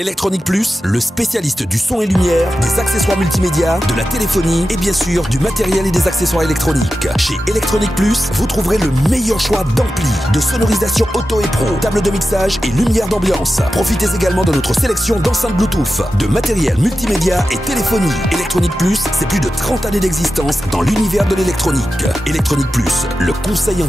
Electronic Plus, le spécialiste du son et lumière, des accessoires multimédia, de la téléphonie et bien sûr du matériel et des accessoires électroniques. Chez Electronic Plus, vous trouverez le meilleur choix d'ampli, de sonorisation auto et pro, table de mixage et lumière d'ambiance. Profitez également de notre sélection d'enceintes Bluetooth, de matériel multimédia et téléphonie. Electronic Plus, c'est plus de 30 années d'existence dans l'univers de l'électronique. Electronic Plus, le conseil en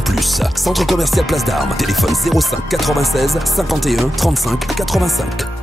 plus. Centre commercial Place d'Armes, téléphone 05 96 51 35 85.